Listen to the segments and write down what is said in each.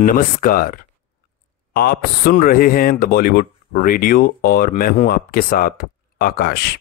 नमस्कार। आप सुन रहे हैं द बॉलीवुड रेडियो और मैं हूँ आपके साथ आकाश।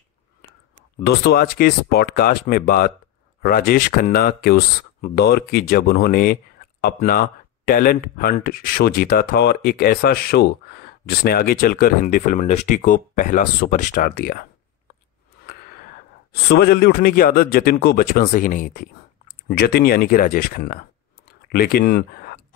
दोस्तों, आज के इस पॉडकास्ट में बात राजेश खन्ना के उस दौर की जब उन्होंने अपना टैलेंट हंट शो जीता था और एक ऐसा शो जिसने आगे चलकर हिंदी फ़िल्म इंडस्ट्री को पहला सुपरस्टार दिया। सुबह जल्दी उठने की आदत जतिन को बचपन से ही नहीं थी। जतिन यानी कि राजेश खन्ना। लेकिन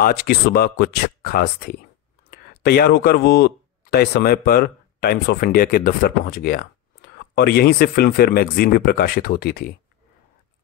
आज की सुबह कुछ खास थी। तैयार होकर वो तय समय पर टाइम्स ऑफ़ इंडिया के दफ्तर पहुँच गया और यहीं से फ़िल्म फेयर मैगजीन भी प्रकाशित होती थी।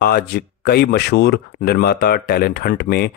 आज कई मशहूर निर्माता टैलेंट हंट में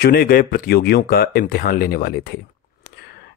चुने गए प्रतियोगियों का इम्तिहान लेने वाले थे।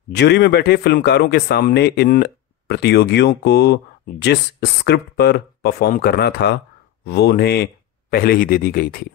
ज्यूरी में बैठे फिल्मकारों के सामने इन प्रतियोगियों को जिस स्क्रिप्ट पर परफॉर्म करना था, वो उन्हें पहले ही दे दी गई थी।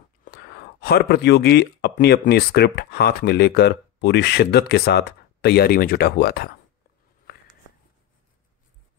हर प्रतियोगी अपनी अपनी स्क्रिप्ट हाथ में लेकर पूरी शिद्दत के साथ तैयारी में जुटा हुआ था।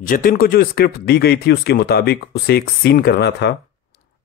जतिन को जो स्क्रिप्ट दी गई थी उसके मुताबिक उसे एक सीन करना था,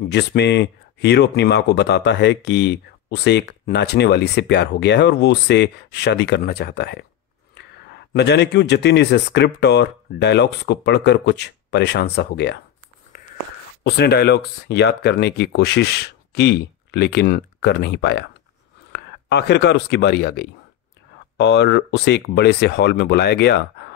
जिसमें हीरो अपनी माँ को बताता है कि उसे एक नाचने वाली से प्यार हो गया है और वो उससे शादी करना चाहता है। न जाने क्यों जतिन इस स्क्रिप्ट और डायलॉग्स को पढ़कर कुछ परेशान सा हो गया। उसने डायलॉग्स याद करने की कोशिश की लेकिन कर नहीं पाया। आखिरकार उसकी बारी आ गई और उसे एक बड़े से हॉल में बुलाया गया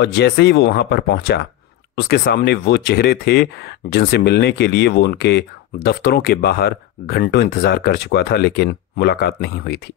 और जैसे ही वो वहाँ पर पहुँचा, उसके सामने वो चेहरे थे जिनसे मिलने के लिए वो उनके दफ्तरों के बाहर घंटों इंतज़ार कर चुका था, लेकिन मुलाकात नहीं हुई थी।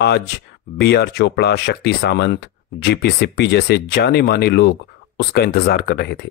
आज बी आर चोपड़ा, शक्ति सामंत, जीपी सिप्पी जैसे जाने माने लोग उसका इंतज़ार कर रहे थे।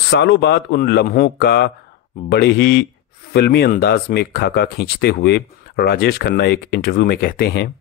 सालों बाद उन लम्हों का बड़े ही फिल्मी अंदाज में खाका खींचते हुए राजेश खन्ना एक इंटरव्यू में कहते हैं,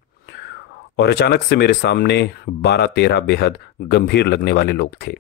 और अचानक से मेरे सामने बारह तेरह बेहद गंभीर लगने वाले लोग थे।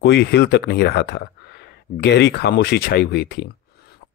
कोई हिल तक नहीं रहा था। गहरी खामोशी छाई हुई थी।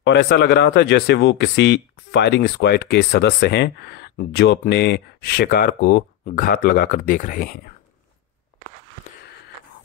और ऐसा लग रहा था जैसे वो किसी फायरिंग स्क्वाड के सदस्य हैं, जो अपने शिकार को घात लगाकर देख रहे हैं।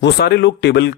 वो सारे लोग टेबल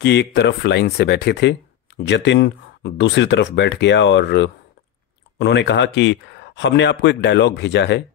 की एक तरफ़ लाइन से बैठे थे। जतिन दूसरी तरफ़ बैठ गया और उन्होंने कहा कि हमने आपको एक डायलॉग भेजा है।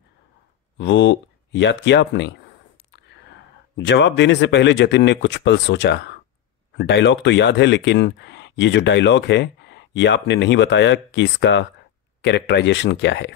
वो याद किया आपने? जवाब देने से पहले जतिन ने कुछ पल सोचा। डायलॉग तो याद है, लेकिन ये जो डायलॉग है, ये आपने नहीं बताया कि इसका कैरेक्टराइजेशन क्या है।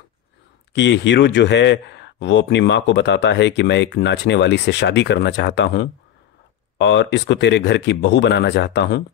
कि ये हीरो जो है, वो अपनी माँ को बताता है कि मैं एक नाचने वाली से शादी करना चाहता हूँ और इसको तेरे घर की बहू बनाना चाहता हूँ।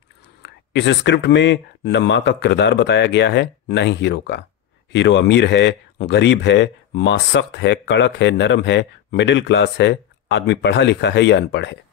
इस स्क्रिप्ट में न माँ का किरदार बताया गया है, न ही हीरो का। हीरो अमीर है, गरीब है, माँ सख्त है, कड़क है, नरम है, मिडिल क्लास है, आदमी पढ़ा लिखा है या अनपढ़ है।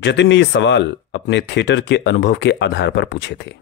जतिन ने ये सवाल अपने थिएटर के अनुभव के आधार पर पूछे थे।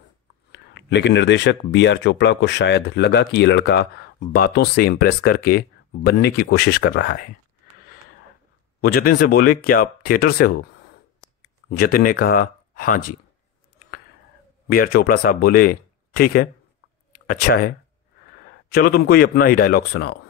लेकिन निर्देशक बी आर चोपड़ा को शायद लगा कि ये लड़का बातों से इंप्रेस करके बनने की कोशिश कर रहा है। वो जतिन से बोले, क्या आप थिएटर से हो? जतिन ने कहा हाँ जी। बी आर चोपड़ा साहब बोले, ठीक है अच्छा है। चलो तुम कोई अपना ही डायलॉग सुनाओ।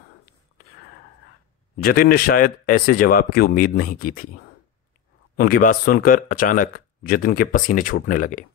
जतिन ने शायद ऐसे जवाब की उम्मीद नहीं की थी। उनकी बात सुनकर अचानक जतिन के पसीने छूटने लगे।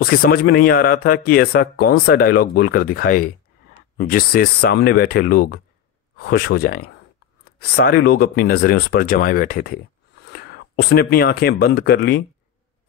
उसकी समझ में नहीं आ रहा था कि ऐसा कौन सा डायलॉग बोलकर दिखाए, जिससे सामने बैठे लोग खुश हो जाएँ। सारे लोग अपनी नज़रें उस पर जमाए बैठे थे। उसने अपनी आँखें बंद कर ली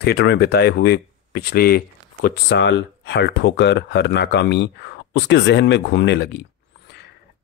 थिएटर में बिताए हुए पिछले कुछ साल हर ठोकर हर नाकामी उसके जहन में घूमने लगी।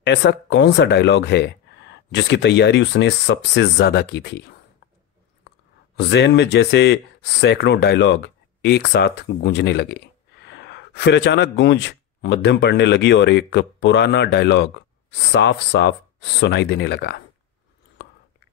ऐसा कौन सा डायलॉग है जिसकी तैयारी उसने सबसे ज़्यादा की थी? जहन में जैसे सैकड़ों डायलॉग एक साथ गूंजने लगे। फिर अचानक गूंज मध्यम पड़ने लगी और एक पुराना डायलॉग साफ़ साफ़ सुनाई देने लगा।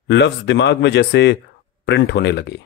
लफ्ज दिमाग में जैसे प्रिंट होने लगे।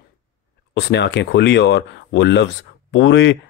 उसने आँखें खोली और वो लफ्ज पूरे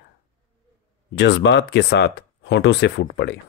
जज्बात के साथ होठों से फूट पड़े।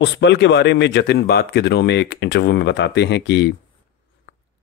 उस पल के बारे में जतिन बाद के दिनों में एक इंटरव्यू में बताते हैं कि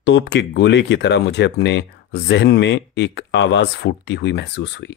तोप के गोले की तरह मुझे अपने जहन में एक आवाज़ फूटती हुई महसूस हुई।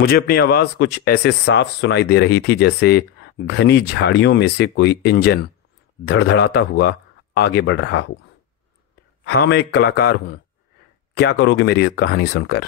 मुझे अपनी आवाज़ कुछ ऐसे साफ़ सुनाई दे रही थी जैसे घनी झाड़ियों में से कोई इंजन धड़धड़ाता हुआ आगे बढ़ रहा हो। हाँ मैं एक कलाकार हूँ। क्या करोगे मेरी कहानी सुनकर?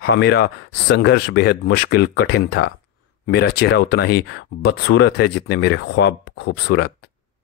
हाँ मेरा संघर्ष बेहद मुश्किल, कठिन था। मेरा चेहरा उतना ही बदसूरत है जितने मेरे ख्वाब खूबसूरत।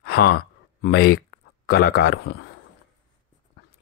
हाँ, मैं एक कलाकार हूँ।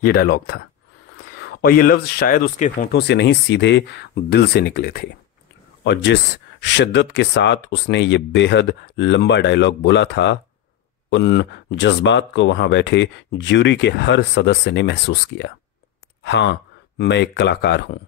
यह डायलॉग था। और ये लफ्ज शायद उसके होठों से नहीं, सीधे दिल से निकले थे। और जिस शिद्दत के साथ उसने ये बेहद लंबा डायलॉग बोला था, उन जज्बात को वहाँ बैठे ज्यूरी के हर सदस्य ने महसूस किया। हाँ, मैं एक कलाकार हूँ।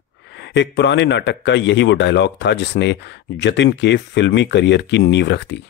एक पुराने नाटक का यही वो डायलॉग था जिसने जतिन के फिल्मी करियर की नींव रख दी।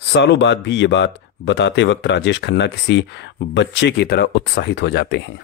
सालों बाद भी ये बात बताते वक्त राजेश खन्ना किसी बच्चे की तरह उत्साहित हो जाते हैं।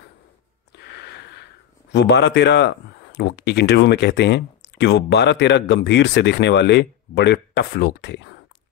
वो बारह तेरह वो एक इंटरव्यू में कहते हैं कि वो बारह तेरह गंभीर से दिखने वाले बड़े टफ लोग थे।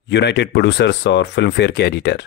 यूनाइटेड प्रोड्यूसर्स और फ़िल्म फेयर के एडिटर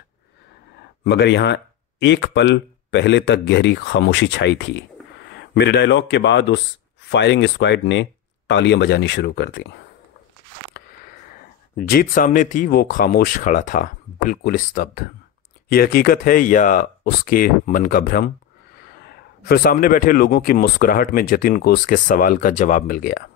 मगर यहाँ एक पल पहले तक गहरी खामोशी छाई थी। मेरे डायलॉग के बाद उस फायरिंग स्क्वाड ने तालियाँ बजानी शुरू कर दी। जीत सामने थी, वो खामोश खड़ा था, बिल्कुल स्तब्ध। यह हकीकत है या उसके मन का भ्रम? फिर सामने बैठे लोगों की मुस्कुराहट में जतिन को उसके सवाल का जवाब मिल गया।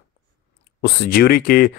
उस ज्यूरी के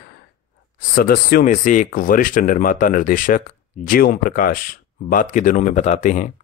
सदस्यों में से एक वरिष्ठ निर्माता निर्देशक, जे ओम प्रकाश बात के दिनों में बताते हैं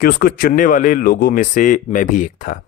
कि उसको चुनने वाले लोगों में से मैं भी एक था।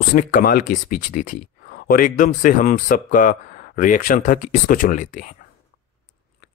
उसने कमाल की स्पीच दी थी और एकदम से हम सबका रिएक्शन था कि इसको चुन लेते हैं।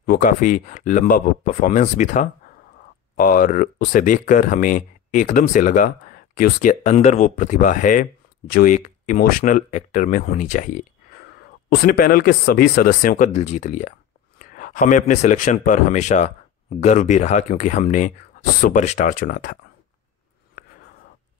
वो काफ़ी लंबा परफॉर्मेंस भी था और उसे देखकर हमें एकदम से लगा कि उसके अंदर वो प्रतिभा है जो एक इमोशनल एक्टर में होनी चाहिए। उसने पैनल के सभी सदस्यों का दिल जीत लिया। हमें अपने सिलेक्शन पर हमेशा गर्व भी रहा क्योंकि हमने सुपरस्टार चुना था।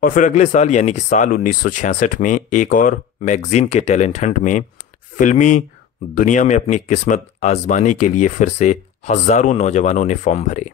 और फिर अगले साल, यानी कि साल 1966 में एक और मैगजीन के टैलेंट हंट में फिल्मी दुनिया में अपनी किस्मत आजमाने के लिए फिर से हज़ारों नौजवानों ने फॉर्म भरे।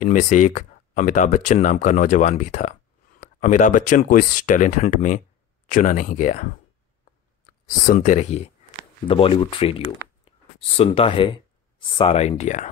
इनमें से एक अमिताभ बच्चन नाम का नौजवान भी था। अमिताभ बच्चन को इस टैलेंट हंट में चुना नहीं गया। सुनते रहिए द बॉलीवुड रेडियो। सुनता है सारा इंडिया।